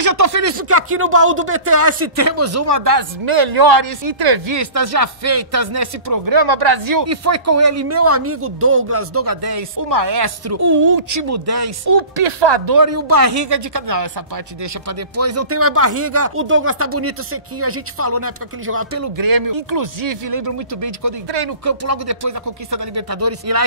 hoje eu tô feliz porque aqui no baú do BTS temos uma das melhores entrevistas já feitas nesse programa Brasil. E foi com ele, meu amigo Douglas Doga 10, o maestro, o último 10, o pifador e o barriga de. Não, essa parte deixa pra depois. Eu tenho a barriga, o Douglas tá bonito, sequinho. A gente falou na época que ele jogava pelo Grêmio. Inclusive, lembro muito bem de quando entrei no campo logo depois da conquista da Libertadores. E lá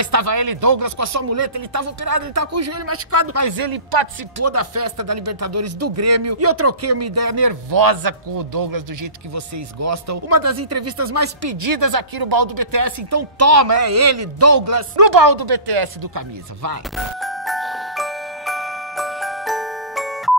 estava ele, Douglas, com a sua muleta. Ele tava operado, ele tava com o joelho machucado. Mas ele participou da festa da Libertadores do Grêmio. E eu troquei uma ideia nervosa com o Douglas, do jeito que vocês gostam. Uma das entrevistas mais pedidas aqui no baú do BTS. Então toma, é ele, Douglas, no baú do BTS do Camisa. Vai.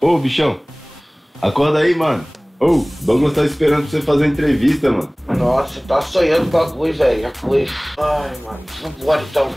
Ô, bichão, acorda aí, mano. Ô, Douglas tá esperando pra você fazer a entrevista, mano. Nossa, tá sonhando bagulho, velho. Já foi. Ai, mano. Vambora então.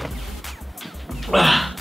Ah.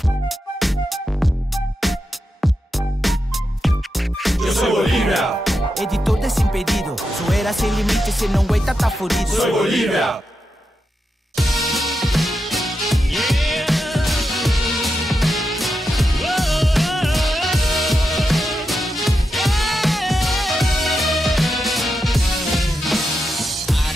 Eu sou Bolívia, Editor desimpedido, zoeira sem limite, se não aguenta tá fudido. soy Bolívia.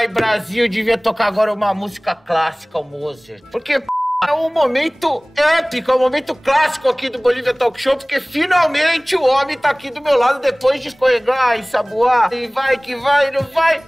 Ai, Brasil devia tocar agora uma música clássica ao Mozart. Porque é um momento épico, é um momento clássico aqui do Bolívia Talk Show, porque finalmente o homem tá aqui do meu lado depois de escorregar e saboar. E vai que vai, não vai.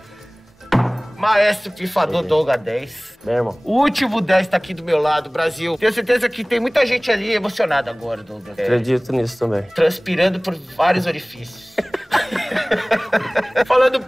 Maestro Pifador Doga 10. Meu irmão. O último 10 tá aqui do meu lado, Brasil. Tenho certeza que tem muita gente ali emocionada agora, Douglas. É, Acredito nisso também. transpirando por vários orifícios. Falando p...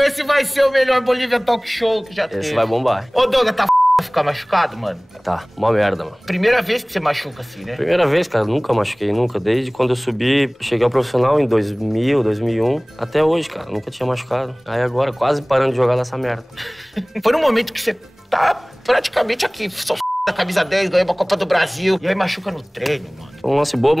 esse vai ser o melhor Bolívia Talk Show que já teve. Esse vai bombar. Ô, Doga, tá f... ficar machucado, mano? Tá, uma merda, mano. Primeira vez que você machuca assim, né? Primeira vez, cara, nunca machuquei, nunca. Desde quando eu subi, cheguei ao profissional em 2000, 2001, até hoje, cara, nunca tinha machucado. Aí agora, quase parando de jogar nessa merda. Foi num momento que você tá praticamente aqui, só f... da camisa 10, ganhou uma Copa do Brasil. E aí machuca no treino, mano. Um lance bobo,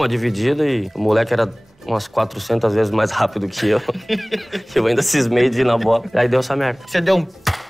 uma dividida e o moleque era umas 400 vezes mais rápido que eu. eu ainda cismei de ir na bola. Aí deu essa merda. Você deu um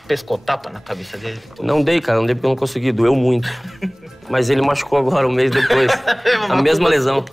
pescotapa na cabeça dele? Não dei, cara, não dei porque eu não consegui, doeu muito. Mas ele machucou agora um mês depois. A mesma lesão.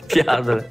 Piada, né?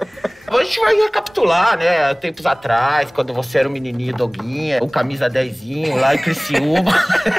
A gente vai recapitular, né? Tempos atrás, quando você era um menininho doguinha, o camisa 10 lá em Criciúma.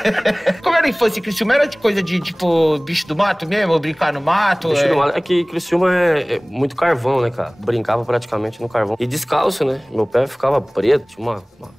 Como era a infância em Criciúma? Era de coisa de, tipo, bicho do mato mesmo? Brincar no mato? Bicho é... do mato. É que Criciúma é, é muito carvão, né, cara? Brincava praticamente no carvão. E descalço, né? Meu pé ficava preto, tinha uma, uma,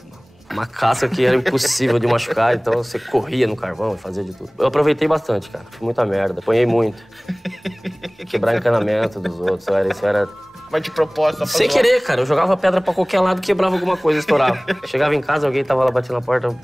uma casca que era impossível de machucar, então você corria no carvão e fazia de tudo. Eu aproveitei bastante, cara. Fiz muita merda. Apanhei muito. Quebrar encanamento dos outros. Era, isso era Mas de propósito. Sem querer, cara. Eu jogava pedra pra qualquer lado, quebrava alguma coisa, estourava. Chegava em casa, alguém tava lá batendo na porta.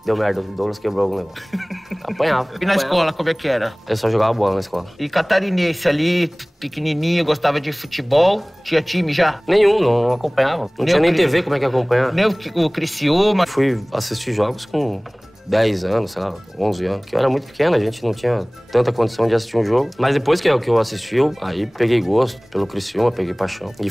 Eu- Deu merda, o Douglas quebrou algum negócio. Apanhava. E na escola, como é que era? Eu só jogava bola na escola. E catarinense ali, pequenininho, gostava de futebol. Tinha time já? Nenhum, não acompanhava. Não Nem tinha nem TV, como é que ia acompanhar? Nem o, o Criciúma. Fui assistir jogos com 10 anos, sei lá, 11 anos. Que eu era muito pequeno, a gente não tinha tanta condição de assistir um jogo. Mas depois que eu, que eu assisti, aí peguei gosto pelo Criciúma, peguei paixão. E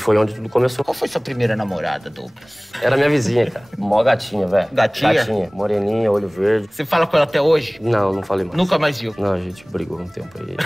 foi onde tudo começou. Qual foi sua primeira namorada, Douglas? Era minha vizinha, cara. Mó gatinha, velho. Gatinha? Gatinha. Moreninha, olho verde. Você fala com ela até hoje? Não, não falei mais. Nunca mais viu? Não, a gente brigou um tempo aí.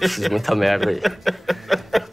Fiz muita merda aí.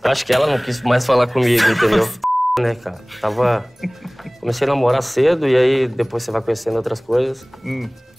Eu acho que ela não quis mais falar comigo, entendeu? né, cara? Tava. Comecei a namorar cedo e aí depois você vai conhecendo outras coisas.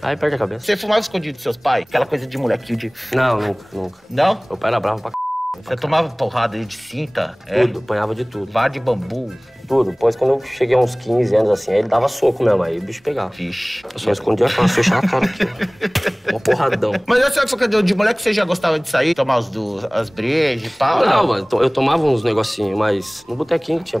Aí perde a cabeça. Você fumava escondido dos seus pais? Aquela coisa de molequinho de. Não, nunca, nunca. Não? Meu pai era bravo pra c... Você tomava porrada aí de cinta? É? Tudo, apanhava de tudo. Vara de bambu? Tudo. Depois, quando eu cheguei a uns 15 anos assim, aí ele dava soco mesmo, aí o bicho pegava. Vixe. Eu só escondia a cara, fechava a cara aqui, ó. Uma porradão. Mas essa época de de moleque você já gostava de sair, tomar os do, as brejas e pau? Não, mano, eu tomava uns negocinhos, mas no botequinho que tinha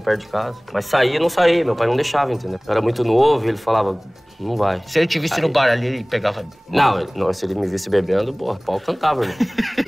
perto de casa. Mas saía, não saía, meu pai não deixava, entendeu? Eu era muito novo, ele falava, não vai. Se ele te visse no bar ali, ele pegava. Não, ele- não, se ele me visse bebendo, porra, pau cantava, irmão.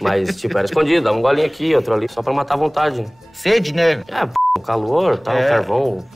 Mas, tipo, era escondido, dava um golinho aqui, outro ali, só pra matar a vontade, né? Sede, né? É, p... o calor, tal, É. o carvão.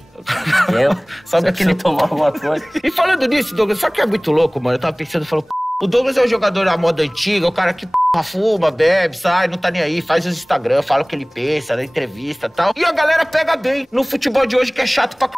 Quente. Sobe Você aquele- tomar alguma coisa. E falando nisso, Douglas, só que é muito louco, mano. Eu tava pensando, falou, O Douglas é o jogador da moda antiga, o cara que fuma, bebe, sai, não tá nem aí, faz os Instagram, fala o que ele pensa, na entrevista e tal. E a galera pega bem no futebol de hoje que é chato pra caralho.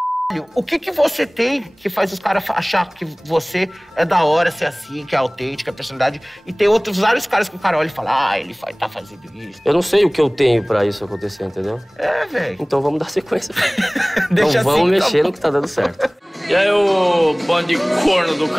O que que você tem que faz os caras achar que você é da hora ser assim, que é autêntico, é personalidade? E tem outros vários caras que o cara olha e fala, ah, ele faz, tá fazendo isso. Eu não sei o que eu tenho pra isso acontecer, entendeu? É, velho. Então vamos dar sequência. Deixa então vamos assim, mexer tá no que tá dando certo. E aí, ô bando de corno do c...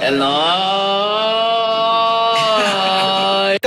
É nóis!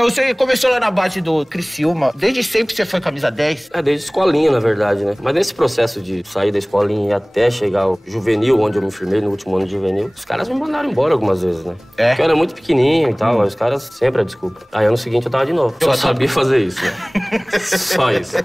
Você começou lá na base do Criciúma. Desde sempre você foi camisa 10. É, desde escolinha, na verdade, né? Mas nesse processo de sair da escolinha e até chegar ao juvenil, onde eu me firmei no último ano de juvenil, os caras me mandaram embora algumas vezes, né? É? Porque eu era muito pequenininho e tal, aí os caras sempre a desculpa. Aí ano seguinte eu tava de novo. Só Jogador. sabia fazer isso, né? Só isso.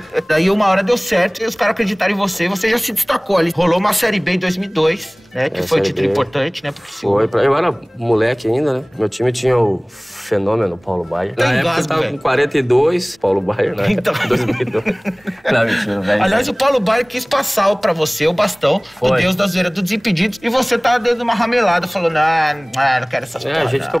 Daí uma hora deu certo e os caras acreditaram em você. Você já se destacou ali. Rolou uma Série B em 2002, né? Que É, foi um título B. importante, né? Foi. Eu era moleque ainda, né? Meu time tinha o fenômeno Paulo Baier. Na época eu tava com 42, Paulo Baier, né? Então. 2002. Não, mentira, velho. Aliás, o Paulo Baier quis passar pra você o bastão do Foi. Deus da zoeira do Desimpedidos. E você tá dentro de uma ramelada, falando, ah, ah, não quero essas É, a gente não. não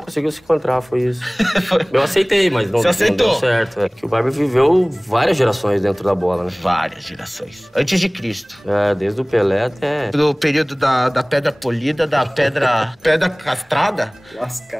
conseguiu se encontrar, foi isso. Eu aceitei, mas não, Você não aceitou? deu certo. É que o Barbie viveu várias gerações dentro da bola, né? Várias gerações. Antes de Cristo. É, desde o Pelé até... Do período da, da pedra polida, da pedra. pedra castrada?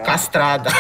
Castrada.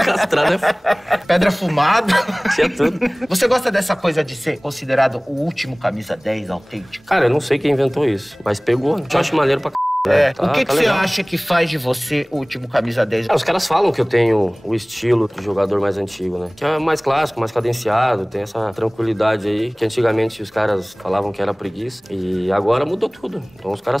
Castrado é... pedra fumada. tinha tudo. Você gosta dessa coisa de ser considerado o último camisa 10 autêntico? Cara, eu não sei quem inventou isso, mas pegou, né? Eu acho maneiro pra c... É. né? Tá- o que, que tá você legal. acha que faz de você o último camisa 10? Ah, os caras falam que eu tenho o estilo de jogador mais antigo, né? Que é mais clássico, mais cadenciado, tem essa tranquilidade aí, que antigamente os caras falavam que era preguiça. E agora mudou tudo. Então os caras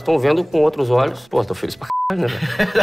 estão vendo com outros olhos. Pô, tô feliz pra caralho, né?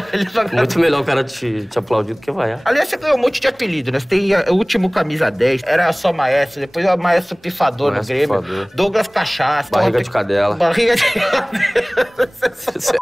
Muito melhor o cara te, te aplaudir do que vaiar. Aliás, você ganhou um monte de apelido, né? Você tem o último camisa 10, era só maestro, depois o maestro pifador Maestro no Grêmio, pifador. Douglas Cachaça. Barriga de cadela. Barriga de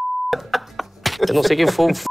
Eu não sei quem foi o f...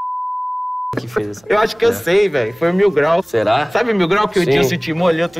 que fez isso. Eu acho que eu sei, velho. Foi o Mil Grau. Será? Sabe o Mil Grau que o Sim. Dilson te molhou? Tu...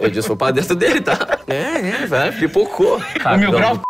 Eu disse, foi pra dentro dele, tá? É, é, velho. Pipocou. o Mil Grau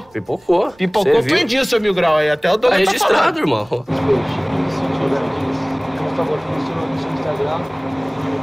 Pipocou. pipocou. Cê viu? Foi o Dilson Mil Grau aí. Até o Tá Douglas tá registrado, falando. irmão. Por favor, no seu, no seu Instagram,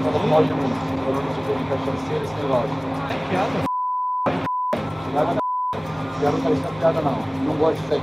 fala mal de mim, falando de bebê cachaceiro, esse negócio. Piada, não. Piada não tá é piada não. Não gosto disso aí.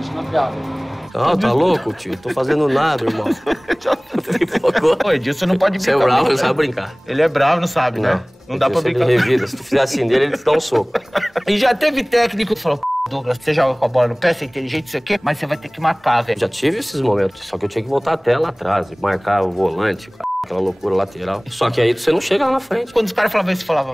Isso não é piada. Não, tá louco, tio? Tô fazendo nada, irmão. Ô, Edilson não pode Você é brincar. bravo, não né? sabe brincar. Ele é bravo, não sabe, né? Não dá pra Isso ele brincar. revida. Se tu fizer assim dele, ele te dá um soco. E já teve técnico que falou, "P***, Douglas, você joga com a bola no pé, você é inteligente, isso aqui, mas você vai ter que marcar, velho. Já tive esses momentos, só que eu tinha que voltar até lá atrás, e marcar o volante, aquela loucura lateral. Só que aí você não chega lá na frente. Quando os caras falavam isso, você falava,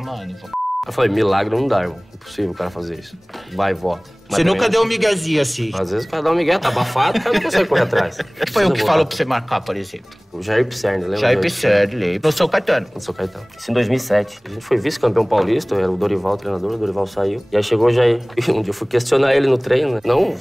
mano, Eu falei, milagre não dá, irmão. Impossível o cara fazer isso. Vai volta. Mas você nunca não- deu um miguezinho assim. Às vezes o cara dá um migué, tá abafado, o cara não consegue correr atrás. O que foi o que falou pra você marcar, por exemplo? O Jair Pisserni, lembra? Jair Pisserni, lembro. No São Caetano. No São Caetano. Isso em 2007. A gente foi vice-campeão paulista, era o Dorival o treinador, o Dorival saiu. E aí chegou o Jair. E um dia eu fui questionar ele no treino, né? Não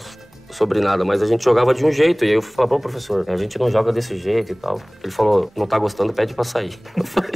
sobre nada, mas a gente jogava de um jeito. E aí eu fui falar, pô, professor, a gente não joga desse jeito e tal. Ele falou, não tá gostando, pede pra sair. Eu falei,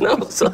não, só,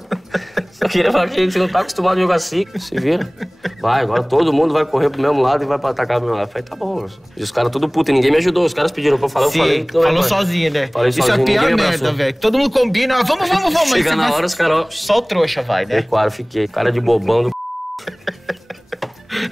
só queria falar que a gente não tá acostumado a jogar assim. Se vira. Vai, agora todo mundo vai correr pro mesmo lado e vai pra atacar pro meu lado. Eu falei, tá bom, professor. E os caras tudo puto, e ninguém me ajudou. Os caras pediram pra eu falar, eu Sim, falei, então, falou vai. sozinho, né? Falei Isso sozinho, é a pior merda, velho. Todo mundo combina, ah, vamos, vamos, vamos. Chega na vai- hora, os caras... Só o trouxa vai, né? Claro, fiquei. Cara de bobão do.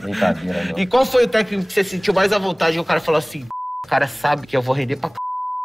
Brincadeira, não. E qual foi o técnico que você sentiu mais à vontade e o cara falou assim, o cara sabe que eu vou render pra c...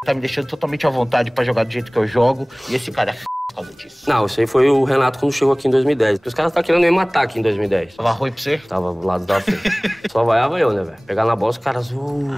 tá me deixando totalmente à vontade pra jogar do jeito que eu jogo, e esse cara é causa disso. Não, isso aí foi o Renato quando chegou aqui em 2010. Os caras estavam querendo me matar aqui em 2010. Tava ruim pra você? Tava do lado da frente. Só vaiava eu, né, velho? Pegar na bola, os caras. Uh,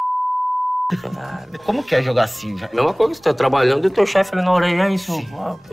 caralho. Como que é jogar assim, velho? Mesma coisa, você tá trabalhando e o teu chefe ali na orelha, é isso.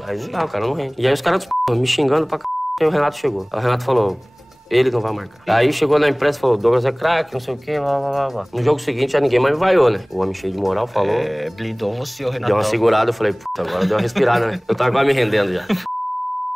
Aí não dá, o cara não rende. E aí os caras me xingando pra c. Aí o Renato chegou. Aí o Renato falou. Ele não vai marcar. Aí chegou na imprensa e falou: Douglas é craque, não sei o quê, blá, blá, blá, blá. No jogo seguinte, já ninguém mais me vaiou, né? O homem cheio de moral falou. É, blindou você, o Renato. Deu uma segurada, eu falei, puta, agora deu uma respirada, né? Eu tava quase me rendendo já.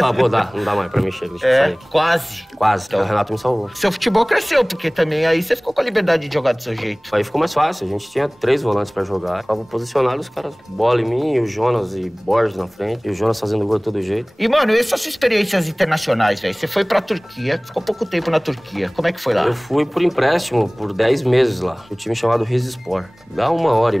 Ah, pô, dá, não dá mais pra mexer, deixa eu É, sair. quase. Quase, então o Renato me salvou. Seu futebol cresceu, porque também aí você ficou com a liberdade de jogar do seu jeito. Aí ficou mais fácil, a gente tinha três volantes pra jogar. Ficava posicionado, os caras, bola em mim, e o Jonas e Borges na frente, e o Jonas fazendo gol de todo jeito. E, mano, e essas experiências internacionais, velho? Você foi pra Turquia, ficou pouco tempo na Turquia. Como é que foi lá? Eu fui por empréstimo por 10 meses lá. O time chamado Rizespor. Dá uma hora e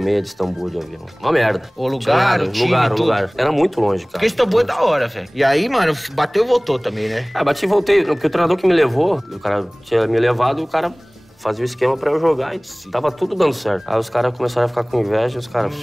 meia de Istambul de avião. Uma merda. O lugar, nada, o time, lugar, o tudo. lugar. Era muito longe, cara. Porque Istambul é da hora, velho. E aí, mano, bateu e voltou também, né? Ah, bati e voltei. Porque o treinador que me levou, o cara tinha me levado e o cara fazia o esquema pra eu jogar e tava tudo dando certo. Aí os caras começaram a ficar com inveja e os caras.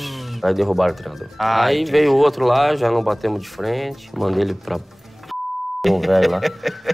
Aí derrubaram o treinador. Hum. Ah, aí entendi. veio outro lá, já não batemos de frente. Mandei ele pra. Um velho lá.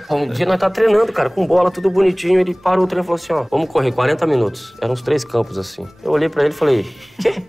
Um dia nós tá treinando, cara, com bola, tudo bonitinho. Ele parou o treino e falou assim: ó, vamos correr 40 minutos. Eram uns três campos assim. Eu olhei pra ele e falei: quê?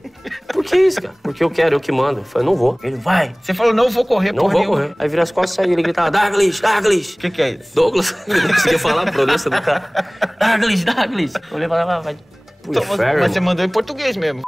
Por que isso, cara? Porque eu quero, eu que mando. Eu falei: não vou. Ele vai. Você falou, não vou correr, Não vou nenhuma. correr. Aí virei as costas e saí. Ele gritava: Douglas, Douglas. O que, que é isso? Douglas, eu não conseguia falar a pronúncia do cara. Douglas, Douglas. Eu olhei e falei, vai, Então, mas- mas você mandou em português mesmo.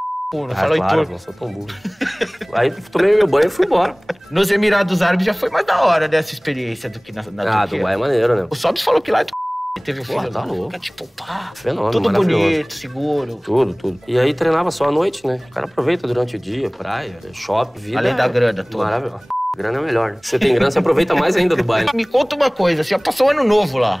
Não Ah, falou em claro, turco. não sou tão burro. Aí tomei meu banho e fui embora. Nos Emirados Árabes já foi mais da hora dessa experiência do que na, na Ah. Dubai é maneiro, né? O Sobs falou que lá é do teve um Pô, filho tá lá. louco. É tipo, pá, Fenômeno, tudo bonito, seguro. Tudo, tudo. E aí treinava só à noite, né? O cara aproveita durante o dia, praia, shopping, vida. Além da grana toda. Maravilhoso. Grana é melhor. né? Você tem grana, você aproveita mais ainda do baile. Me conta uma coisa, você já passou um ano novo lá.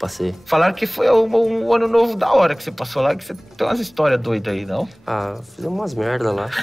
Passei. Falaram que foi um, um ano novo da hora que você passou lá, que você tem umas histórias doidas aí, não? Ah, fizemos umas merda lá.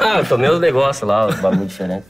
ah, tomei uns negócios lá, uns bagulho diferente.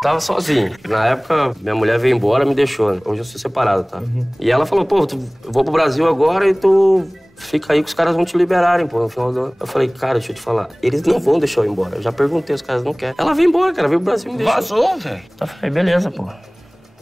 Tava sozinho. Na época, minha mulher veio embora me deixou. né? Hoje eu sou separado, tá? E ela falou, pô, tu, eu vou pro Brasil agora e tu fica aí que os caras vão te liberarem, pô, no final do ano. Eu falei, cara, deixa eu te falar, eles não vão deixar eu ir embora. Eu já perguntei, os caras não querem. Ela veio embora, cara, veio pro Brasil e me deixou. Vazou, velho. Eu falei, beleza, pô.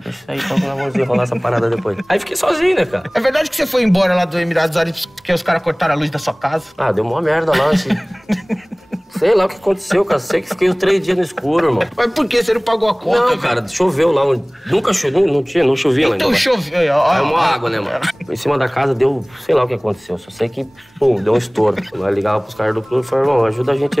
Deixa aí, então nós vamos desenrolar essa parada depois. Aí fiquei sozinho, né, cara? É verdade que você foi embora lá do Emirados Árabes porque os caras cortaram a luz da sua casa? Ah, deu uma merda lá, assim. Sei lá o que aconteceu, cara. Sei que fiquei três dias no escuro, irmão. Mas por que você não pagou a conta? Não, cara, choveu lá. onde- Nunca choveu, não, não tinha, não chovia lá. Então choveu. ó, uma água, né, mano? Em cima da casa deu, sei lá o que aconteceu. Só sei que, pum, deu um estouro. Nós ligava pros caras do clube e falava, irmão, ajuda a gente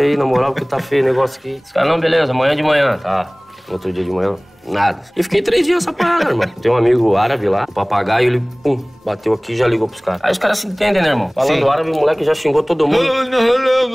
aí, na moral, porque tá feio o negócio aqui. Os caras, não, beleza, amanhã de manhã. Tá. Outro dia de manhã, nada. E fiquei três dias nessa parada, irmão. Tem um amigo árabe lá, o papagaio, ele, pum, bateu aqui e já ligou pros caras. Aí os caras se entendem, né, irmão? Falando Sim. árabe, o moleque já xingou todo mundo.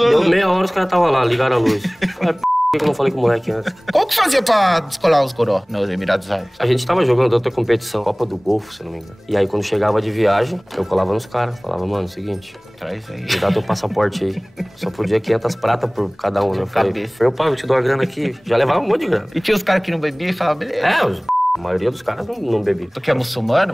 Deu meia hora, os caras estavam lá, ligaram a luz. Que eu não falei com o moleque antes? Qual que fazia pra descolar os goró nos Emirados Árabes? A gente tava jogando outra competição, Copa do Golfo, se não me engano. E aí, quando chegava de viagem, eu colava nos caras. Falava, mano, seguinte, Traz aí. me dá teu passaporte aí. Só podia 500 pratas por cada um, né? Eu falei, Cabeça. eu pago, eu te dou a grana aqui. Já levava um monte de grana. E tinha os caras que não bebiam e falavam, beleza. É, os- a maioria dos caras não, não bebia. Tu que é muçulmano?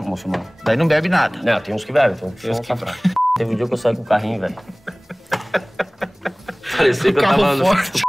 Muçulmano. Daí não bebe nada. Não, tem uns que bebem, tem uns que que. Teve um dia que eu saí com o carrinho, velho. Parecia que eu tava no... forte.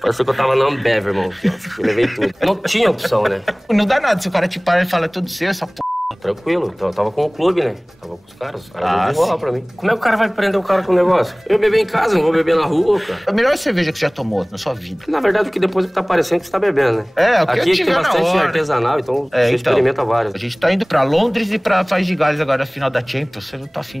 Parecia que eu tava na Ambev, irmão. Eu levei tudo. Não tinha opção, né? Não dá nada. Se o cara te para e fala, é tudo seu, essa p. Tranquilo, então eu tava com o clube, né? Tava com os caras, os caras Ah, vão sim. pra mim. Como é que o cara vai prender o cara com o negócio? Eu beber em casa, não vou beber na rua, cara. A melhor cerveja que você já tomou na sua vida. Na verdade, o que depois que tá parecendo que você tá bebendo, né? É, o que Aqui tiver tem na bastante artesanal, então É, você então. experimenta vários. A gente tá indo pra Londres e pra País de Gales agora, na final da Champions. Você não tá afim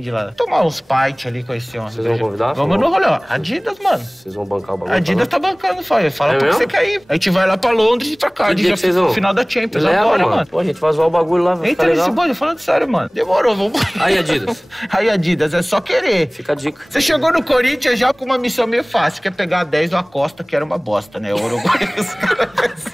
de ir lá. Tomar uns pints ali, conhecer uma Vocês vão convidar? Vamos no rolê, ó. Adidas, mano. Vocês vão bancar o bagulho. Adidas tá bancando, fala. Fala É pra que você quer ir. A gente vai lá pra Londres e pra Que Cardiff. dia que vocês vão? Final da Champions Leva, agora, mano. mano. Pô, a gente vai zoar o bagulho lá, Entra nesse bonde, falando sério, mano. Demorou, vamos. Aí, Adidas, Aí, Adidas, é só querer. fica a dica. Você chegou no Corinthians já com uma missão meio fácil, que é pegar a 10 do Acosta, que era uma bosta, né? O Uruguai. os caras-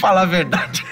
Fala a verdade.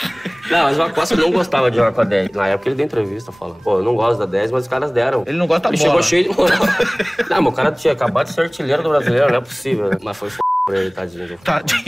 Não, mas o Acosta não gostava de jogar com a 10. Na época ele deu entrevista falando, pô, eu não gosto da 10, mas os caras deram. Ele não gosta da Ele bola. chegou cheio de moral. não, mas o cara tinha acabado de ser artilheiro do brasileiro, não é possível, né? Mas foi f ele, tadinho. Tadinho?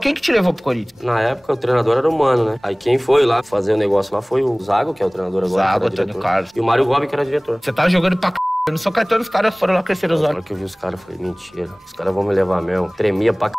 Quem que te levou pro Corinthians? Na época, o treinador era o Mano, né? Aí quem foi lá fazer o negócio lá foi o Zago, que é o treinador agora. Zago, Antônio. Carlos. E o Mário Gobi, que era diretor. Você tava jogando pra c... No São Caetano, os caras foram lá crescer os Na olhos. hora que eu vi os caras, eu falei, mentira, os caras vão me levar mesmo. Tremia pra c...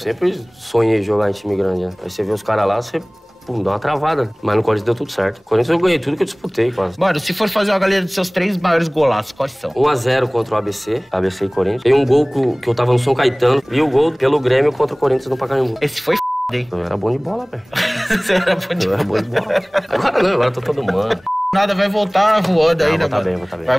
Sempre sonhei jogar em time grande, né? Aí você vê os caras lá, você, pum, dá uma travada. Mas no Corinthians deu tudo certo. No Corinthians eu ganhei tudo que eu disputei, quase. Mano, se for fazer uma galera dos seus três maiores golaços, quais são? 1x0 contra o ABC, ABC e Corinthians. Tem um gol que- que eu tava no São Caetano e o gol pelo Grêmio contra o Corinthians no Pacaembu. Esse foi f... hein? Eu era bom de bola, velho. Você era bom de... Eu era bom de bola. Agora não, agora eu tô todo mano. Nada, vai voltar voando aí, né, voltar mano? bem, voltar bem. Vai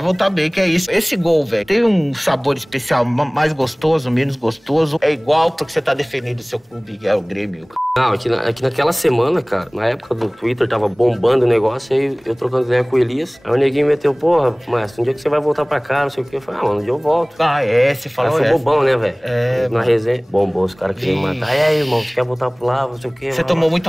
voltar bem, que é isso. Esse gol, velho, tem um sabor especial, ma- mais gostoso, menos gostoso. É igual porque você tá defendendo o seu clube, que é o Grêmio. Não, é que, na- é que naquela semana, cara, na época do Twitter, tava bombando o negócio, aí eu trocando ideia com o Elias. Aí o neguinho meteu, porra, mas um dia que você vai voltar pra cá, não sei o quê. Eu falei, ah, mano, um dia eu volto. Ah, é, você Aí falou foi essa. bobão, né, velho? É, Na resenha. Bombou, os caras queriam matar. E aí, irmão, você quer voltar pro lá, não sei o quê. Você tomou muito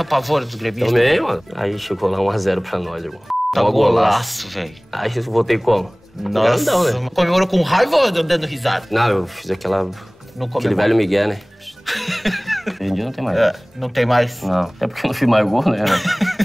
apavoro dos gremistas? Tomei, mano. Aí chegou lá 1x0 pra nós, irmão. Tá Mó golaço, velho. Aí eu voltei como? Nossa, Grandão, né? comemorou com raiva ou dando risada? Não, eu fiz aquela. Não Aquele velho Miguel, né? Hoje em dia não tem mais. É, não tem mais. Não, até porque eu não fiz mais gol, né?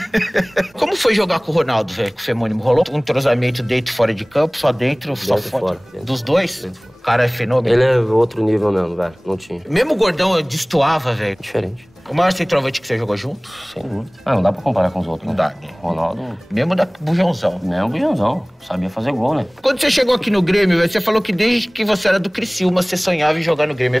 Como foi jogar com o Ronaldo, velho, com o Femônimo? Rolou um entrosamento dentro e fora de campo, só dentro, só Dentro e fora? fora, dentro. Dos dois? Dentro fora. O cara é fenômeno. Ele é outro nível mesmo, velho. Não tinha. Mesmo o gordão destoava, velho. Diferente. O maior centroavante que você jogou junto? Sem dúvida. Ah, não dá pra comparar com os outros. Não né? dá, né? Ronaldo, Mesmo da bujãozão. mesmo bujãozão. Sabia fazer gol, né? Quando você chegou aqui no Grêmio, velho, você falou que desde que você era do Criciúma, você sonhava em jogar no Grêmio, é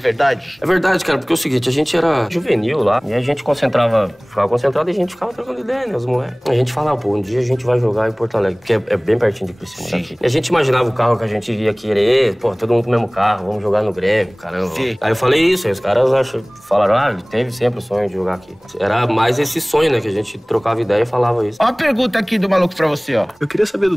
verdade? É verdade, cara, porque é o seguinte, a gente era juvenil lá, e a gente concentrava, ficava concentrado e a gente ficava trocando ideia, né, os moleques. A gente falava, pô, um dia a gente vai jogar em Porto Alegre, porque é, é bem pertinho de Criciúma Sim. daqui. E a gente imaginava o carro que a gente ia querer, pô, todo mundo com o mesmo carro, vamos jogar no Grêmio, caramba. Sim. Aí eu falei isso, aí os caras acham, falaram, ah, teve sempre o sonho de jogar aqui. Era mais esse sonho, né, que a gente trocava ideia e falava isso. Ó uma pergunta aqui do maluco pra você, ó. Eu queria saber do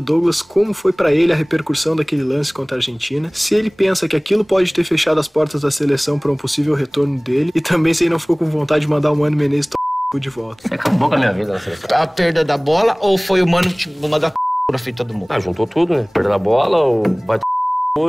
Douglas como foi pra ele a repercussão daquele lance contra a Argentina, se ele pensa que aquilo pode ter fechado as portas da seleção para um possível retorno dele e também se ele não ficou com vontade de mandar o Mano Menezes to... de volta. Você acabou com a minha vida na seleção. A perda da bola ou foi o mano tipo, mandar pra feito todo mundo? Ah, juntou tudo, né? Perder a bola, o vai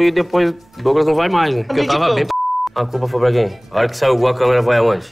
e depois Douglas não vai mais, né? Porque eu tava bem A culpa foi pra quem? A hora que saiu o gol, a câmera vai aonde?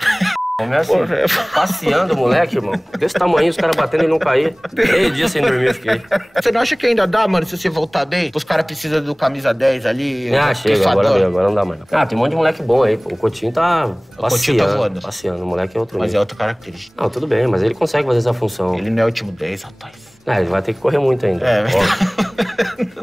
Homem é assim, Porra, é- passeando, moleque, irmão. Desse tamanho, os caras batendo e não cair. Três dias sem dormir eu fiquei. Você não acha que ainda dá, mano, se você voltar bem? Os caras precisam do camisa 10 ali. Ah, o chega, pifador. agora, agora não dá mais. não. Ah, tem um monte de moleque bom aí, pô. O Coutinho tá passeando. Coutinho tá voando. Passeando, o moleque é outro Mas é outra característica. Não, tudo bem, mas ele consegue fazer essa função. Ele não é o último 10, rapaz. Ah, ele vai ter que correr muito ainda. É.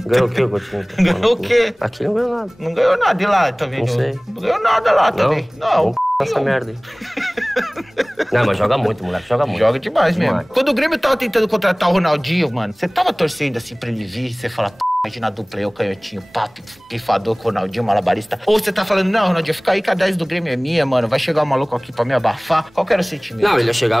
Ganhou o quê, o Coutinho? Ganhou o quê? Aqui não ganhou nada. Não ganhou nada de lá também. Não sei. Não ganhou nada lá também. Não. Vamos essa merda aí. Não, mas joga muito, moleque, joga muito. Joga demais mesmo. Demais. Quando o Grêmio tava tentando contratar o Ronaldinho, mano, você tava torcendo assim pra ele vir, você fala, "P, imagina a dupla aí, o canhotinho, papo, pifador com o Ronaldinho, malabarista. Ou você tá falando, não, Ronaldinho, fica aí que a 10 do Grêmio é minha, mano, vai chegar um maluco aqui pra me abafar. Qual que era o sentimento? Não, ele ia chegar,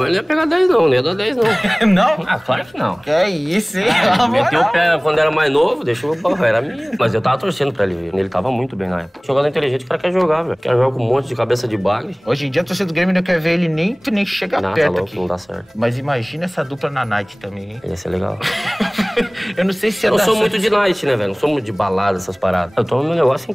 mas ele ia pegar 10 não, não ia dar 10 não. não? Ah, claro que não. Que é isso, hein? Ah, Meteu o pé quando era mais novo, deixou o pau, era minha. Mas eu tava torcendo pra ele vir. Ele tava muito bem na época. Jogador inteligente, o cara quer jogar, velho. Quer jogar com um monte de cabeça de bagre. Hoje em dia a torcida do Grêmio não quer ver ele nem, nem chegar Não, tá perto louco, aqui. não dá certo. Mas imagina essa dupla na night também, hein? Ia ser legal. Eu não sei se é Eu sou muito de night, né, velho? Não sou muito de balada, essas paradas. Eu tomo meu negócio em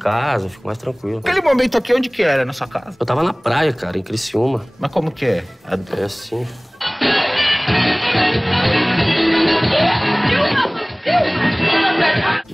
casa, fico mais tranquilo. Aquele momento aqui, onde que era na sua casa? Eu tava na praia, cara, em Criciúma. Mas como que é? A- É assim.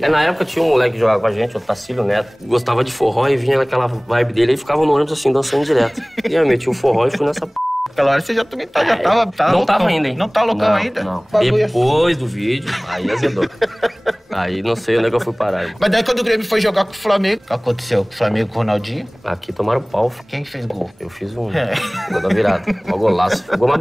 É, na época tinha um moleque que jogava com a gente, o Tacílio Neto. Gostava de forró e vinha naquela vibe dele e ficava no ônibus assim, dançando direto. E eu meti o forró e fui nessa p. Aquela hora você já também tá, já tava, tava não loucão. tava ainda, hein? Não tá loucão Não, ainda? Não. É- Depois do vídeo, aí azedou. aí não sei onde é que eu fui parar, irmão. Mas daí quando o Grêmio foi jogar com o Flamengo, o que aconteceu com o Flamengo com o Ronaldinho? Aqui tomaram pau. Quem que fez gol? Eu fiz um É. gol da virada. Um golaço. O gol mais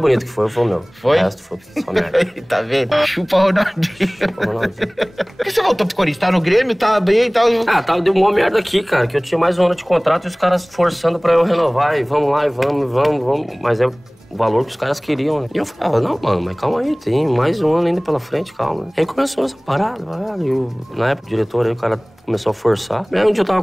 bonito que foi foi o meu. Foi? O resto foi só merda. Aí, tá vendo? Chupa Ronaldinho. Ô, Ronaldinho. Por que você voltou pro Corinthians? Tá no Grêmio, tá bem e tal. Ah, tava, deu uma merda aqui, cara, que eu tinha mais um ano de contrato e os caras forçando pra eu renovar. E vamos lá, e vamos, vamos, vamos. Mas é o valor que os caras queriam, né? E eu falava, não, mano, mas calma aí, tem mais um ano ainda pela frente, calma. Aí começou essa parada, parada. E na época, o diretor aí, o cara começou a forçar. Aí um dia eu tava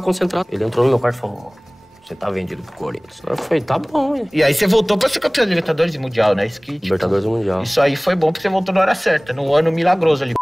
concentrado. Ele entrou no meu quarto e falou, ó, você tá vendido pro Corinthians. Eu falei, tá bom, hein? E aí você voltou pra ser campeão da Libertadores e Mundial, né? Isso, que, tipo, Libertadores do Mundial. isso aí foi bom porque você voltou na hora certa, no ano milagroso ali.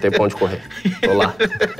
Tem pra onde correr. Tô lá.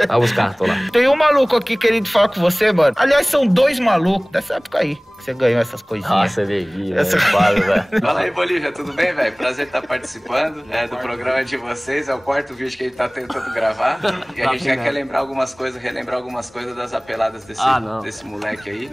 Vai buscar, tô lá. Tem um maluco aqui querendo falar com você, mano. Aliás, são dois malucos dessa época aí você ganhou essas coisinhas. Nossa, veio, Essa- velho. Quase, velho. Fala aí, Bolívia, tudo bem, velho? Prazer estar participando né, do programa de vocês. É o quarto vídeo que a gente tá tentando gravar. E a gente já quer lembrar algumas coisas, relembrar algumas coisas das apeladas desse, Ah, desse moleque aí.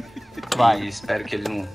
Vai. E espero que ele não,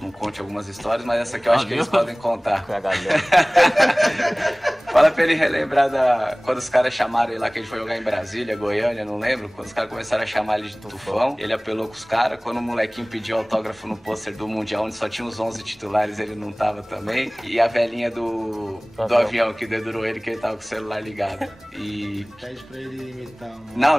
não conte algumas histórias, mas essa aqui eu acho que eles podem contar. Com a galera. Fala pra ele relembrar da. Quando os caras chamaram ele lá, que a gente foi jogar em Brasília, Goiânia, não lembro. Quando os caras começaram a chamar ele de tufão, ele apelou com os caras. Quando o molequinho pediu autógrafo no pôster do Mundial, onde só tinha os 11 titulares, ele não tava também. E a velhinha do, do avião que dedurou ele, que ele tava com o celular ligado. E. Pede pra ele imitar um. Não,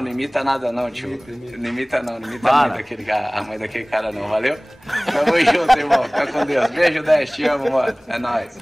não imita nada não, tio. Imita, imita. Não imita não, não imita a mãe daquele cara, a mãe daquele cara não, valeu? Tamo junto, irmão. Fica com Deus. Beijo, 10, te amo, mano. É nóis.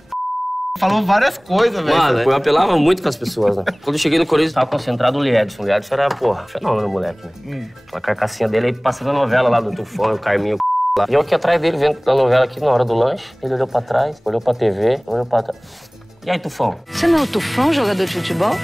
Falou várias coisas, velho. Mano, eu apelava muito com as pessoas, né? Quando eu cheguei no Corinthians, tava concentrado o Liedson. O Liedson era, porra, fenômeno, moleque, né? Hum. A carcassinha dele aí passando a novela lá do Tufão, o Carminho, lá. E eu aqui atrás dele, vendo a novela aqui na hora do lanche. Ele olhou pra trás, olhou pra TV, olhou pra trás. E aí, Tufão? Você não é o Tufão, jogador de futebol?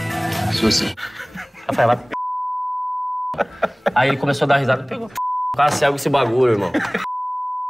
Sou sim. Eu falei, vai. Aí ele começou a dar risada e pegou. Cara, cego esse bagulho, irmão.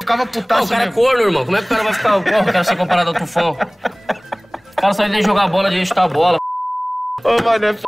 Ficava Pô, putaço o cara é mesmo. corno, irmão. Como é que o cara vai ficar. Porra, eu quero ser comparado ao Tufão. O cara só nem jogar bola de chutar a bola. Ô, mano, é f...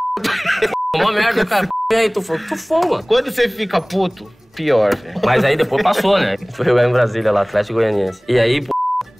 Uma merda, cara. E aí, Tufão? Tufão, mano. Quando você fica puto, pior, velho. Mas aí depois passou, né? Foi jogar em Brasília lá, Atlético Goianiense. E aí, pô,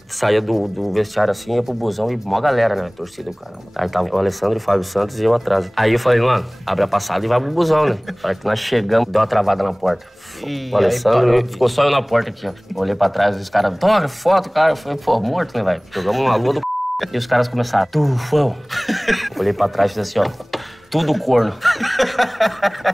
saía do, do vestiário assim, ia pro busão e mó galera, né? Torcida, caramba. Aí tava o Alessandro, o Fábio Santos e eu atrás. Aí eu falei, mano, abre a passada e vai pro busão, né? Para que nós chegamos, deu uma travada na porta. Ih, o Alessandro, aí ficou só eu na porta aqui, ó. Olhei pra trás, os caras, autógrafo, foto, cara. Eu falei, pô, morto, né, velho? Jogamos uma lua do c... E os caras começaram, tufão. Olhei pra trás e fiz assim, ó. Tudo corno.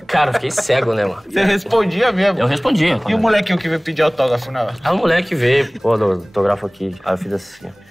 Cara, eu fiquei cego, né, mano? Você respondia mesmo. Eu respondia. E o molequinho que veio pedir autógrafo na hora? Aí o moleque veio, pô, autógrafo aqui. Aí eu fiz assim, ó.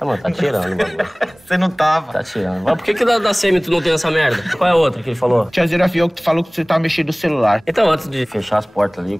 Ah, mano, tá tirando o bagulho. Você não tava. Tá tirando. Mas por que que da, da SEMI tu não tem essa merda? Qual é a outra que ele falou? Tia Zira avião que tu falou que você tava mexendo no celular. Então, antes de fechar as portas ali,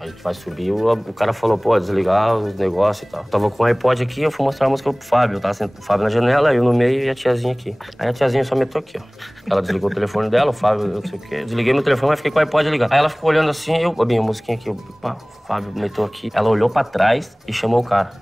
a gente vai subir, o, o cara falou, pô, desligar os negócios e tal. Tava com o iPod aqui, eu fui mostrar a música pro Fábio. Eu tava sentado o Fábio na janela, eu no meio e a tiazinha aqui. Aí a tiazinha só meteu aqui, ó. Ela desligou o telefone dela, o Fábio, eu não sei o quê. Desliguei meu telefone, mas fiquei com o iPod ligado. Aí ela ficou olhando assim, eu, ô, Binho, a musiquinha aqui, eu, pá, o Fábio meteu aqui. Ela olhou pra trás e chamou o cara.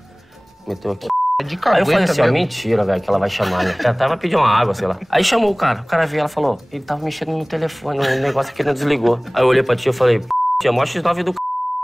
Meteu aqui. É de Aí eu falei cagueta assim, ó, mesmo. mentira, velho, que ela vai chamar, né? Ela tava pedindo uma água, sei lá. Aí chamou o cara. O cara veio, ela falou, ele tava mexendo no telefone, o negócio aqui não desligou. Aí eu olhei pra tia e falei, tia, mostra X9 do c...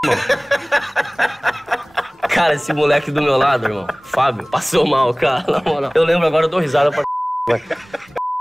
irmão. Cara, esse moleque do meu lado, irmão, Fábio, passou mal, cara, na moral. Eu lembro agora, eu dou risada pra c...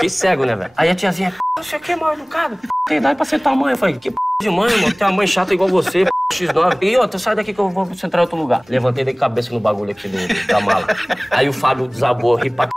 Fiquei cego, né, velho? Aí a tiazinha, sei o que, mal educado. Tem idade pra ser mãe. Eu falei, que p de mãe, irmão? Tem uma mãe chata igual você, p, X9. E, ó, tu sai daqui que eu vou centrar em outro lugar. Levantei de cabeça no bagulho aqui do, da mala. Aí o Fábio desabou, ri pra c...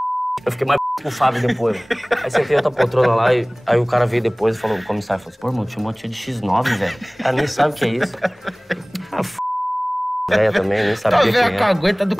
Eu fiquei mais p o Fábio depois. Aí sentei outra poltrona lá e aí o cara veio depois e falou, o comissário falou assim, pô, irmão, chamou a tia de X9, velho. Ela nem sabe o que é isso. Ah, f... Velha também, nem sabia quem a é. cagueta do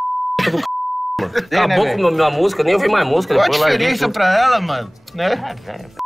Tem, né, Acabou velho? com a minha música, nem ouvi mais música. Qual a diferença pra ela, mano? Né? velho. Né?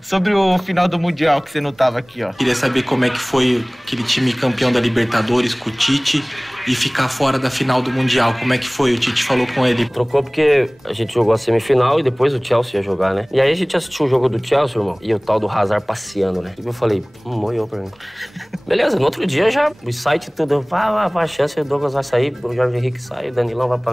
Sobre o final do Mundial, que você não tava aqui, ó. Queria saber como é que foi aquele time campeão da Libertadores com o Tite e ficar fora da final do Mundial. Como é que foi? O Tite falou com ele. Trocou porque a gente jogou a semifinal e depois o Chelsea ia jogar, né? E aí a gente assistiu o jogo do Chelsea, irmão, e o tal do Hazard passeando, né? E eu falei, hum, moiou pra mim. Beleza, no outro dia já, o site tudo, vá, vá, vá, a chance, o Douglas vai sair, o Jorge Henrique sai, o Danilão vai pra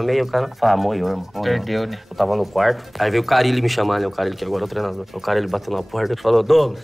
meio, o cara fala, ah, moiou, irmão. moiou. Perdeu, né? Eu tava no quarto, aí veio o Carilli me chamar, né? O Carilli que agora é o treinador. O Carilli bateu na porta e falou, Douglas,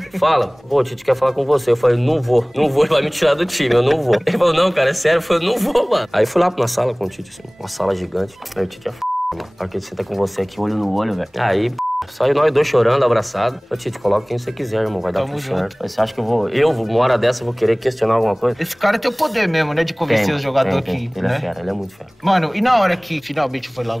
fala, pô, o Tite quer falar com você. Eu falei, não vou, não vou, ele vai me tirar do time, eu não vou. Ele falou, não, cara, é sério? Eu falei, não vou, mano. Aí fui lá na sala com o Tite, assim, uma sala gigante. Aí o Tite é f, mano. A hora que ele senta com você aqui, olho no olho, velho. Aí, saiu nós dois chorando, abraçados. Ô, Tite, coloca quem você quiser, irmão, vai dar Tamo tudo junto. certo. Aí você acha que eu vou, eu, uma hora dessa, eu vou querer questionar alguma coisa? Esse cara tem o poder mesmo, né? De convencer Tem, os jogadores tem, tem. aqui, Ele né? é fera, ele é muito fera. Mano, e na hora que finalmente foi lá o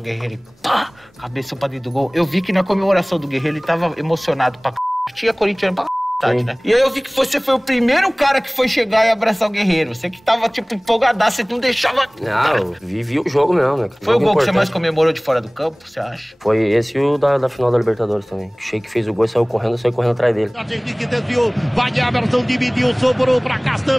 Guerreiro e pá, cabeçou pra dentro do gol, eu vi que na comemoração do Guerreiro ele tava emocionado pra c... Tinha corintiano pra. Né? E aí eu vi que você foi o primeiro cara que foi chegar e abraçar o Guerreiro. Você que tava, tipo, empolgadaço, você não deixava... Ah, eu vi, vi o jogo mesmo, né? Foi o gol que você importante. mais comemorou de fora do campo, você acha? Foi esse e o da, da final da Libertadores também. O Sheik fez o gol e saiu correndo, eu saí correndo atrás dele. Henrique desviou, vai de Emerson, dividiu, sobrou pra Castan,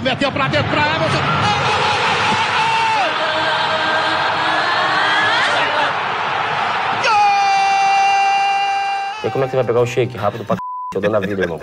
meteu pra dentro pra Emerson. E como é que você vai pegar o Sheik? Rápido pra eu dando a vida, irmão.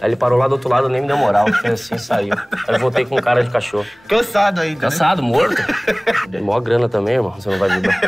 Aí ele parou lá do outro lado, nem me deu moral, fez assim saiu. Aí eu voltei com cara de cachorro. Cansado ainda. Cansado, morto. Mó grana também, irmão, você não vai ajudar.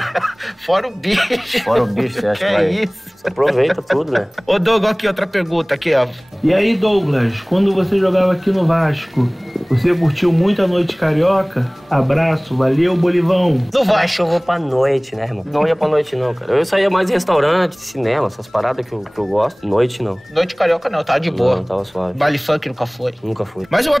Fora o bicho. Fora o bicho, você acha Que que vai... isso? Aproveita tudo, né? Ô, Doug, aqui outra pergunta aqui, ó. E aí, Douglas, quando você jogava aqui no Vasco, você curtiu muito a noite carioca? Abraço, valeu, Bolivão. No Vasco eu vou pra noite, né, irmão? Não ia pra noite, não, cara. Eu saía mais em restaurante, cinema, essas paradas que eu, que eu gosto. Noite, não. Noite carioca não, tava de boa. Não, tava suave. Baile funk nunca foi. Nunca fui. Mais uma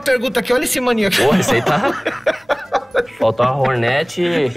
pergunta aqui, olha esse maninho aqui. Porra, esse aí tá... Faltou a Hornet e... Ele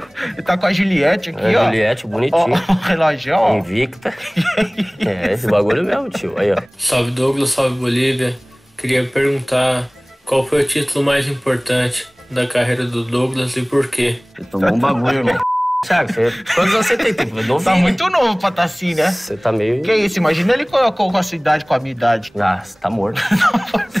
tá com a Juliette aqui, É, ó. Juliette, bonitinho. Ó, o relógio, ó. Invicta. é, esse bagulho mesmo, tio. Aí, ó. Salve Douglas, salve Bolívia. Queria perguntar qual foi o título mais importante da carreira do Douglas e por quê? Tomou um bagulho, irmão. Thiago, você... quantos anos você tem? Tem novinho, Tá né? muito novo pra tá assim, né? Você tá meio... Que isso, imagina ele com, com, a sua idade, com a minha idade. Ah, você tá morto.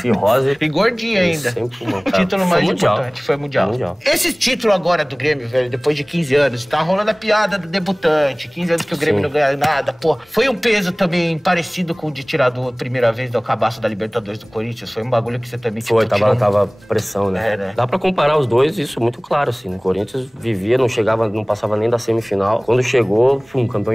Cirrose. E gordinho ainda. Sempre, mano. O título Foi mais mundial. importante foi mundial. Mundial. Esse título agora do Grêmio, velho, depois de 15 anos, tá rolando a piada do debutante. 15 anos que o Grêmio Sim. não ganha nada. Pô, foi um peso também parecido com o de tirador a primeira vez do cabaço da Libertadores do Corinthians. Foi um bagulho que você também Foi, tipo, tava, tava pressão, né? É, né? Dá pra comparar os dois, isso é muito claro, assim. né? O Corinthians vivia, não chegava, não passava nem da semifinal. Quando chegou, pum, campeão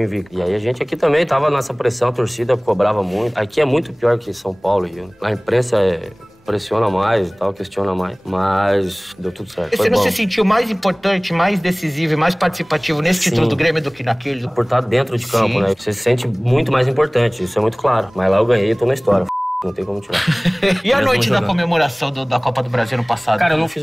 invicto. E aí a gente aqui também tava nessa pressão, a torcida cobrava muito. Aqui é muito pior que São Paulo e Rio. A imprensa é- pressiona mais e tal, questiona mais. Mas deu tudo certo. Você não bom. se sentiu mais importante, mais decisivo e mais participativo nesse título Sim. do Grêmio do que naquele? Por estar dentro de campo, Sim. né? Você se sente muito mais importante, isso é muito claro. Mas lá eu ganhei e tô na história. Não tem como tirar. E a Mesmo noite da comemoração do- da Copa do Brasil no passado? Cara, eu não fiz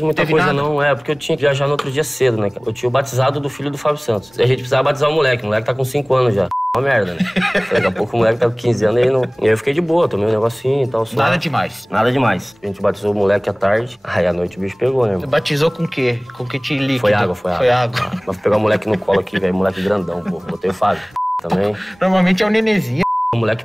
muita Teve coisa nada? não, é, porque eu tinha que viajar no outro dia cedo, né? Eu tinha o batizado do filho do Fábio Santos. E a gente precisava batizar o moleque, o moleque tá com 5 anos já. Uma merda, né? Daqui a pouco o moleque tá com 15 anos e aí não... E aí eu fiquei de boa, tomei um negocinho e tal. suave. Nada demais. Nada demais. A gente batizou o moleque à tarde, aí à noite o bicho pegou, né, Você irmão? batizou com o quê? Com que tinha líquido? Foi água, foi água. Foi água. Mas pegar o moleque no colo aqui, velho, moleque grandão, pô. Botei o Fábio também. Normalmente é o nenenzinho. O moleque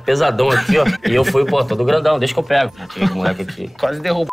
pesadão aqui, ó. E eu fui, pô, todo grandão, deixa que eu pego. Botei o moleque aqui. Quase derrubou.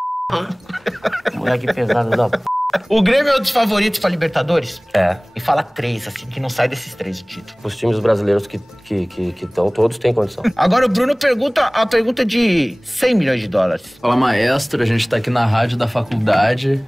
Moleque pesado da p. O Grêmio é um dos favoritos pra Libertadores? É. E fala três, assim, que não sai desses três o título. Os times brasileiros que estão, que, que, que tão, todos têm condição. Agora o Bruno pergunta a pergunta de 100 milhões de dólares. Fala, maestro. A gente tá aqui na rádio da faculdade.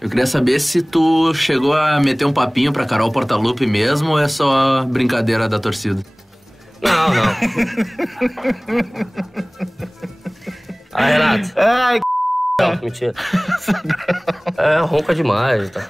Eu queria saber se tu chegou a meter um papinho pra Carol Portalupe mesmo ou é só brincadeira da torcida? Não, não. Ah, Renato. Ai, Não, mentira. É, ronca demais, tá?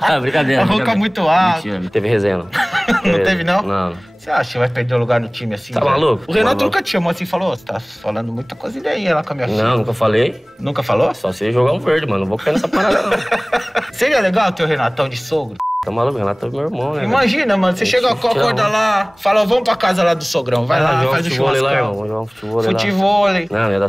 Ah, brincadeira. Ronca brincadeira. muito alto. Mentira, não teve resenha, não. Não teve, não? Não. Você acha que vai perder o lugar no time assim? Tá velho? maluco? O Renato Tá nunca te chamou assim e falou: você tá falando muita coisa daí lá com a minha filha. Não, nunca falei. Nunca falou? Só sei jogar um verde, mano. Não vou cair nessa parada, não. Seria legal ter o Renatão de sogro? Tá maluco? Renato é meu irmão, né? Imagina, mano, você Gente, chega, acorda lá, fala, vamos pra casa lá do sogrão, vai lá, faz o futebol lá, irmão. Jogar um futebol lá. Futebol. Não, não ia dar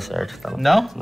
certo. Tá? Não?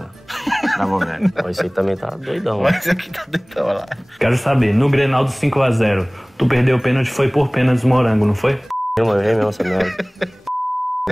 Tá bom, velho. Ó, Esse aí também tá doidão. né? Mas aqui tá doidão lá. Quero saber, no Grenal do 5x0, tu perdeu o pênalti foi por pênalti morango, não foi? Eu errei mesmo essa merda.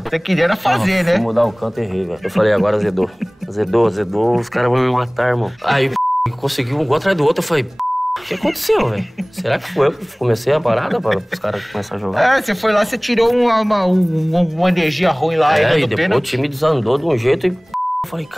Você queria era fazer, né? Fui mudar o canto e errei, velho. Eu falei, agora azedou. Azedou, azedou, os caras vão me matar, irmão. Aí, p... conseguiu um gol atrás do outro, eu falei, p... o que aconteceu, velho? Será que foi eu que comecei a parada para os caras começarem a jogar? É, você foi lá, você tirou uma, uma, um- uma energia ruim lá É, ainda e depois o pênalti. time desandou de um jeito e p... eu falei, c...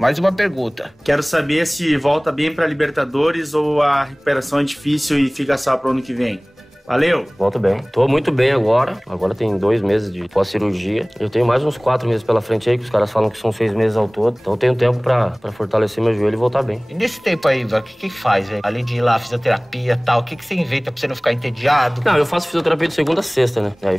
Mais uma pergunta. Quero saber se volta bem pra Libertadores ou a recuperação é difícil e fica só pro ano que vem. Valeu! Volto bem. Tô muito bem agora. Agora tem dois meses de pós-cirurgia. Eu tenho mais uns quatro meses pela frente aí, que os caras falam que são seis meses ao todo. Então eu tenho tempo pra, pra fortalecer meu joelho e voltar bem. E nesse tempo aí, velho, o que que faz, velho? Além de ir lá, fisioterapia e tal, o que que você inventa pra você não ficar entediado? Não, eu faço fisioterapia de segunda a sexta, né? Aí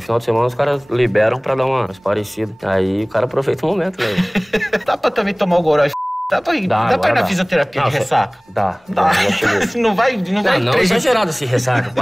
final de semana os caras liberam pra dar uma parecida. Aí o cara aproveita o momento, né? Dá pra também tomar o goró e f... Dá pra ir, dá, pra ir na dá. fisioterapia Não, de ressaca? Dá. Dá. cheguei. não vai, não vai Não, não prejudicar- exagerado esse ressaca.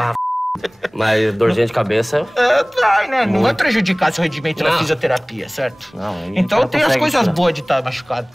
Mas dorzinha de cabeça. É, vai, né? Não vai prejudicar seu rendimento na fisioterapia, certo? Não, Então tem as coisas boas de estar machucado.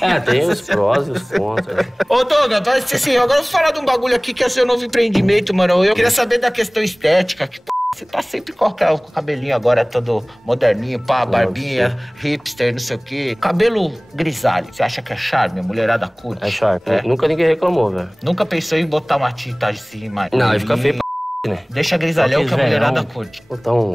É, tem os prós e os contras. Ô, Douglas, mas assim, agora eu vou falar de um bagulho aqui que é seu novo empreendimento, mano. Eu queria saber da questão estética. Que, p... Você tá sempre com o cabelinho agora todo moderninho, pá, barbinha, hipster, não sei o quê. Cabelo grisalho. Você acha que é charme? A mulherada curte? É charme. Nunca ninguém reclamou, velho. Nunca pensou em botar uma tinta assim, mais. Não, aí fica feio pra né? Deixa grisalhão que a mulherada curte. Botar um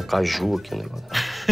caju aqui no negócio.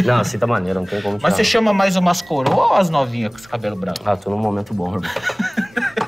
Não, assim tá maneiro, não tem como Mas você tirar. chama mais umas coroas ou as novinhas com esse cabelo branco? Ah, tô num momento bom, irmão.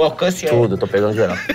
O alcance é... Tudo, tô pegando geral.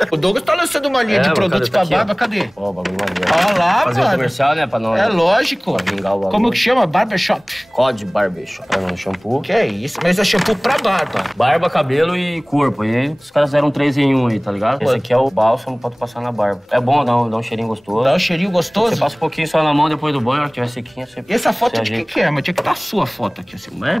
O Douglas tá lançando uma linha É, de produtos? Tá pra aqui, barba, ó. cadê? Ó, o bagulho maneiro. Olha lá, Fazer um mano. comercial, né? Pra não... É lógico. Pra vingar o bagulho. Como que chama? Barbershop. Code Barbershop. É um shampoo. Que é isso? Mas é shampoo pra barba. Barba, cabelo e corpo. E aí os caras fizeram um 3 em 1 aí, tá ligado? Esse aqui é o bálsamo pra tu passar na barba. É bom, dá um, dá um cheirinho gostoso. Dá um cheirinho gostoso? Você passa um pouquinho só na mão depois do banho, que tiver sequinha, você... E essa foto de quem que é? Mas tinha que estar a sua foto aqui, assim. Mas é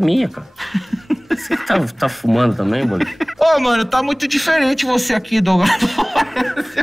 minha, cara. Você tá, tá fumando também, Boli? Ô, mano, tá muito diferente você aqui, Douglas.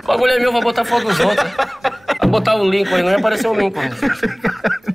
O bagulho é meu, vai botar foto dos outros. Vai botar o Lincoln aí, não vai aparecer o Lincoln.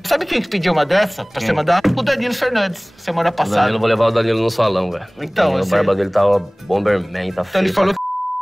Sabe quem que pediu uma dessa? Pra você mandar? O Danilo Fernandes, semana O passada. Danilo, vou levar o Danilo no salão, velho. Então, A você- barba dele tá ó, Bomberman, tá Então ele falou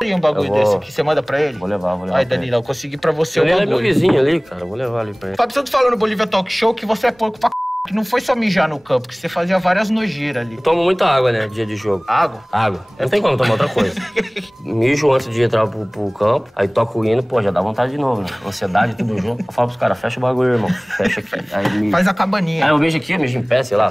que um bagulho Eu vou- desse aqui. Você manda pra ele? Vou levar, vou levar. Pra ele. Danilo, eu consegui pra você o Danilo é bagulho. meu vizinho ali, cara. Vou levar ali pra ele. Fábio Santos falou no Bolívia Talk Show que você é porco pra c... Que não foi só mijar no campo, que você fazia várias nojeiras ali. Tomo muita água, né, dia de jogo. Água? Água. Não tem como tomar outra coisa. Mijo antes de entrar pro, pro campo, aí toco o hino, pô, já dá vontade de novo, né? Ansiedade, tudo junto. Eu falo pros caras, fecha o bagulho, irmão. Fecha aqui. Aí mijo. Faz a cabaninha. Aí eu mijo aqui, eu mijo em pé, sei lá.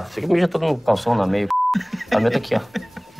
Você que mija todo no calção, na meio. A meta aqui, ó.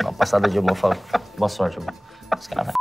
Uma passada de mão, fala, boa sorte, irmão. Os caras vai.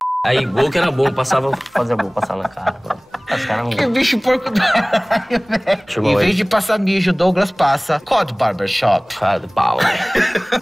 Aí, gol que era bom, passava, fazia gol, passava na cara. Caras não... Que bicho porco do caralho, velho. Chamou Em vez de passar mijo, Douglas passa Cod Barbershop. Pau, né?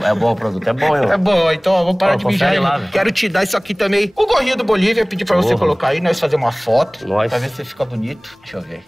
É bom o produto, é bom, eu. É bom, então ó, vamos parar Ó, de mijar. lá. Quero te dar isso aqui também. O gorrinho do Bolívia, pedir pra você Porra. colocar aí, nós fazer uma foto. Nós. Pra ver se fica bonito. Deixa eu ver.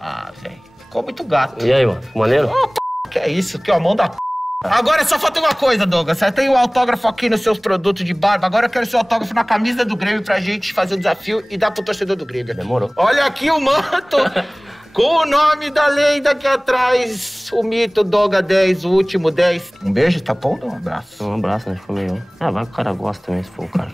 Ah, velho. Ficou muito gato. E aí, mano? Maneiro? Ô, p... que é isso? Que é a mão da p... Agora só falta uma coisa, Douglas. Você tem o autógrafo aqui nos seus produtos de barba. Agora eu quero seu autógrafo na camisa do Grêmio pra gente fazer o desafio e dar pro torcedor do Grêmio. Demorou. Olha aqui o manto com o nome da lenda aqui atrás. O mito Doga 10, o último 10. Um beijo, tá bom? Um abraço. Um abraço, né? Ficou meio. Ah, vai que o cara gosta também, se for o cara.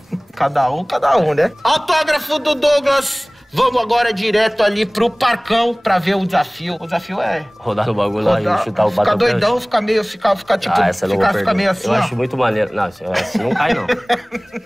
Cada um, cada um, né? Autógrafo do Douglas. Vamos agora direto ali pro Parcão pra ver o desafio. O desafio é Rodar no bagulho lá rodar, e chutar o ficar bater o pênalti. doidão, ficar meio, ficar, ficar tipo, ah, essa ficar, ficar perder. meio assim, Eu ó. acho muito maneiro. Não, assim, não cai, não.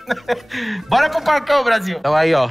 Bora pro Parcão, Brasil. Então aí, ó.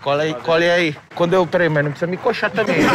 Cola aí, cola aí. Quando eu. Peraí, mas não precisa me coxar também. né?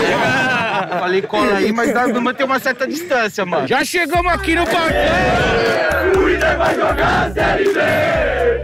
Falei, cola aí, mas dá, manter uma certa distância, mano. Já chegamos aqui no Parcão! O Inter vai jogar a Série B! É!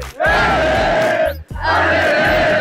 Aê!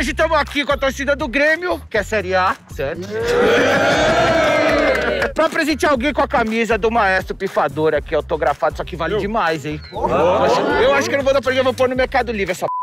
Hoje estamos aqui com a torcida do Grêmio, que é Série A, certo? pra presentear alguém com a camisa do Maestro Pifador aqui, autografado, isso aqui vale demais, hein? Eu acho, eu acho que eu não vou dar pra ninguém, eu vou pôr no Mercado Livre essa p.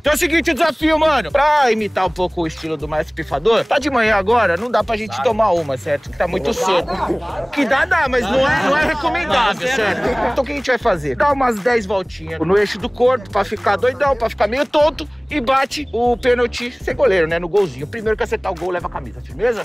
Então é o seguinte, o desafio, mano. Pra imitar um pouco o estilo do Maestro Pifador, tá de manhã agora, não dá pra gente tomar uma, certo? Que tá muito cedo. Que dá, dá, mas não é, não é recomendável, certo? Então o que a gente vai fazer? Dá umas 10 voltinhas no eixo do corpo pra ficar doidão, pra ficar meio tonto e bate o pênalti sem goleiro, né? No golzinho. Primeiro que acertar o gol leva a camisa, firmeza?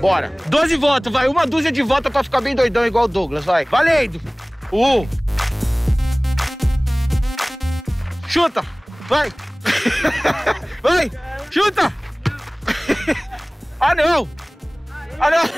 Bora. 12 votos, vai. Uma dúzia de volta pra ficar bem doidão igual o Douglas, vai. Valendo. Um. Chuta. Vai. Vai. Chuta. Ah, não. Ah, não.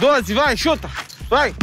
12, vai, chuta. Vai.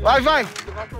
Vai, vai.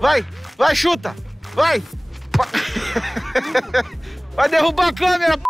Vai. Vai, chuta. Vai. Vai derrubar a câmera, p...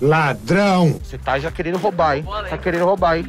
Ladrão! Você tá já querendo roubar, hein? Tá querendo roubar, hein?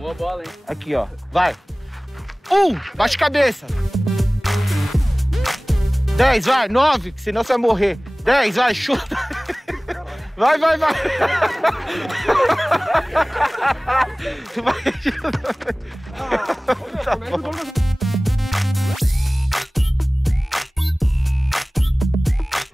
Aqui, ó. Vai. Um, baixa a cabeça. Dez, vai. Nove, senão você vai morrer. Dez, vai, chuta. Vai, vai, vai. Vai, chuta. Tá bom.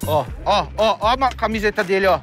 Ó, ó, ó, ó a camiseta dele, ó.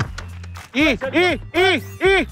Ih, ih, ih, ih!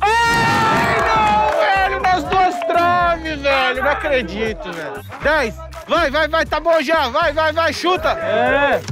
Ai, não, velho! Nas duas traves, velho! Não acredito, velho. 10. Vai, vai, vai, tá bom já. Vai, vai, vai, chuta. É.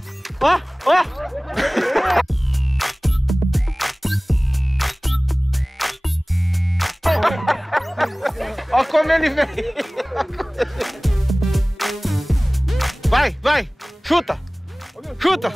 Ó, ó. Ó como ele vem. Vai, vai, chuta. Chuta!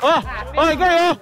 Ó, ó, ganhou!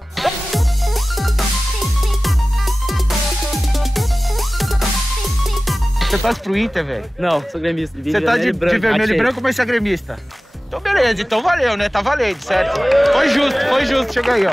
Você torce pro Inter, velho? Não, sou gremista. Você tá de, de vermelho e branco, mas você é gremista. Então beleza, então valeu, né? Tá valendo, certo? Foi justo, foi justo. Chega aí, ó.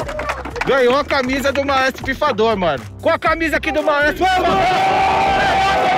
Ganhou a camisa do Maestro Pifador, mano. Com a camisa aqui do Maestro. Vamos!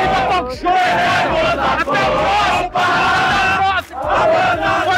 Até o próximo! Foi foda,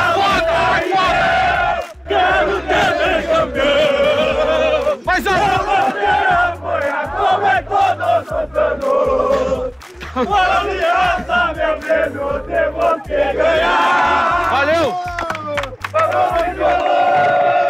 Fala aliança, meu prêmio, você você ganhar! Valeu! Vamos, vamos, vamos!